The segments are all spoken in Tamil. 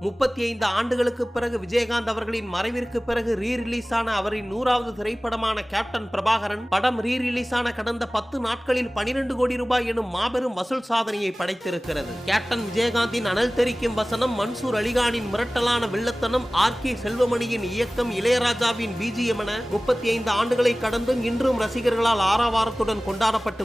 முப்பத்தி ஐந்து ஆண்டுகளுக்கு பிறகு விஜயகாந்த் அவர்களின் மறைவிற்கு பிறகு ரீ ரிலீஸ் ஆன அவரின் நூறாவது திரைப்படமான கேப்டன் பிரபாகரன் படம் ரீ ரிலீஸ் ஆன கடந்த பத்து நாட்களில் பனிரெண்டு கோடி ரூபாய் எனும் மாபெரும் வசூல் சாதனையை படைத்திருக்கிறது. கேப்டன் விஜயகாந்தின் அனல் தெரிக்கும் வசனம் மன்சூர் அலிகானின் மிரட்டலான வில்லத்தனம் ஆர் கே செல்வமணியின் இயக்கம் இளையராஜாவின் பிஜிஎம் என முப்பத்தி ஐந்து ஆண்டுகளை கடந்தும் இன்றும் ரசிகர்களால் ஆரவாரத்துடன் கொண்டாடப்பட்டு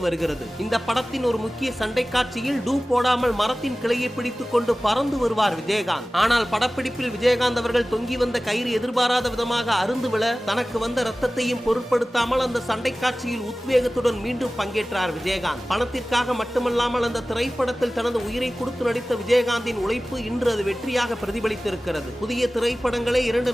வருகிறது. இந்த படத்தின் ஒரு முக்கிய சண்டை காட்சியில் டூ போடாமல் மரத்தின் கிளையை பிடித்துக் கொண்டு பறந்து வருவார் விஜயகாந்த். ஆனால் படப்பிடிப்பில் விஜயகாந்த் அவர்கள் தொங்கி வந்த கயிறு எதிர்பாராத விதமாக அருந்து விழ தனக்கு வந்த ரத்தத்தையும் பொருட்படுத்தாமல் அந்த சண்டை காட்சியில் உத்வேகத்துடன் மீண்டும் பங்கேற்றார் விஜயகாந்த். பணத்திற்காக மட்டுமல்லாமல் அந்த திரைப்படத்தில் தனது உயிரை கொடுத்து நடித்த விஜயகாந்தின் உழைப்பு இன்று அது வெற்றியாக பிரதிபலித்திருக்கிறது. புதிய திரைப்படங்களை இரண்டு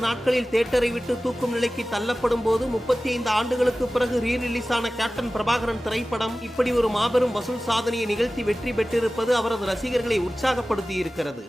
நாட்களில் தேட்டரை விட்டு தூக்கும் நிலைக்கு தள்ளப்படும் போது முப்பத்தி ஐந்து ஆண்டுகளுக்கு பிறகு ரீ ரிலீஸ் ஆன கேப்டன் பிரபாகரன் திரைப்படம் இப்படி ஒரு மாபெரும் வசூல் சாதனையை நிகழ்த்தி வெற்றி பெற்றிருப்பது அவரது ரசிகர்களை உற்சாகப்படுத்தி இருக்கிறது